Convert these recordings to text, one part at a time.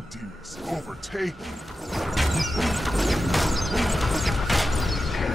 emptiness overtake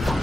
you.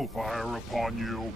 hellfire upon you.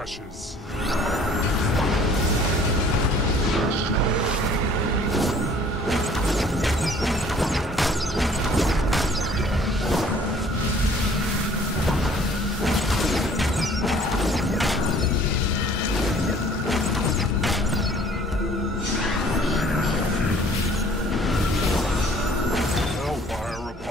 ashes.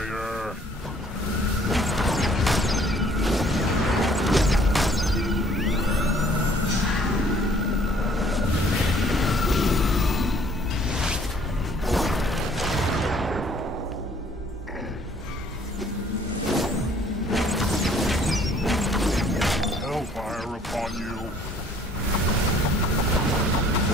Warrior.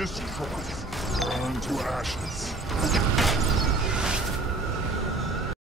resist burned to ashes.